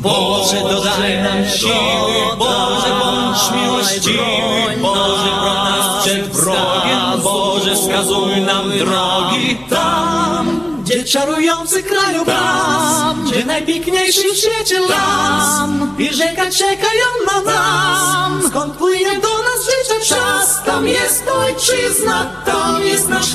Boże, dodaj nam siły, Boże, bądź miłościwy, Boże, broń nas przed wrogiem, Boże, wskazuj nam drogi tam, gdzie czarujący krajobraz, gdzie najpiękniejszy w świecie las i rzeka czekają na nas, skąd płynie do nas życia czas, tam jest ojczyzna, tam jest nasz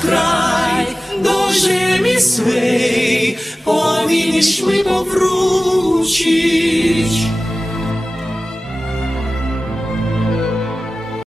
kraj, do ziemi swej powinniśmy powrócić.